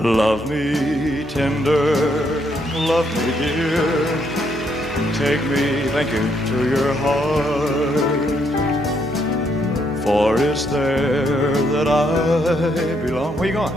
Love me tender, love me dear. Take me, thank you, to your heart. For it's there that I belong. Where you going?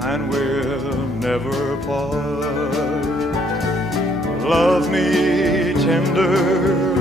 And we'll never part. Love me tender,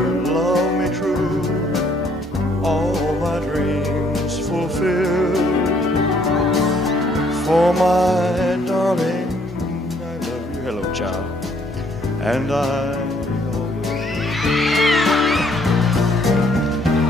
For my darling, I love you. Hello, child. And I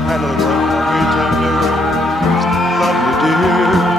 Hello, love me tender, love me dear.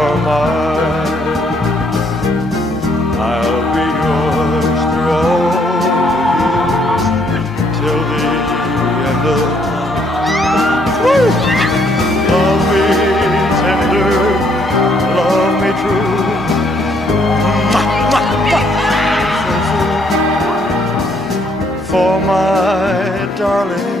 My darling,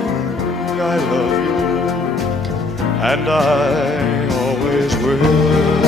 I love you, and I always will.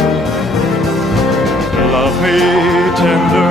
Love me tender,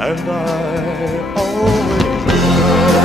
and I always will.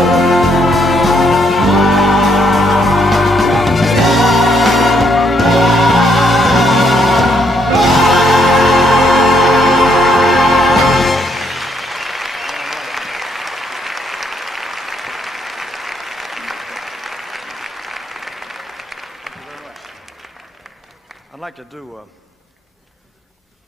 I'd like to do. Uh,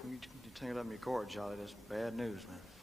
you, tangled up in your cord, Charlie. That's bad news, man.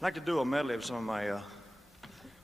I'd like to do a medley of some of my uh,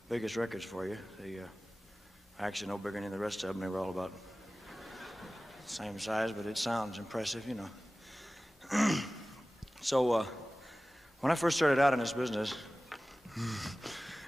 biggest records for you. They uh, actually no bigger than the rest of them. They were all about the same size, but it sounds impressive, you know. so uh, when I first started out in this business,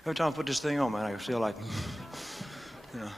every time I put this thing on, man, I feel like, you know,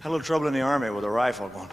had a little trouble in the army with a rifle going.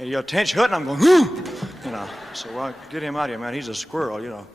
And your tench and I'm going, you know. So well, get him out of here, man. He's a squirrel, you know.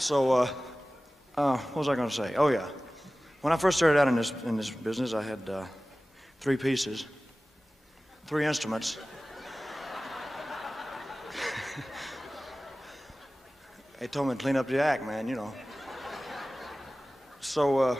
So, uh, uh, what was I going to say? Oh yeah, when I first started out in this in this business, I had uh, three pieces, three instruments. they told me to clean up the act, man. You know. So, uh,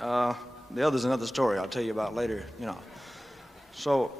uh, the other's another story. I'll tell you about later. You know. So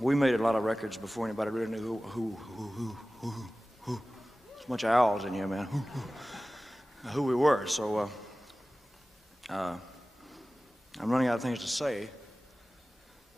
we made a lot of records before anybody really knew who who who who who who. There's a bunch of owls in here, man. Who we were. So uh, uh, I'm running out of things to say,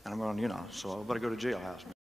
and I'm going, you know. So I better go to jailhouse. Man.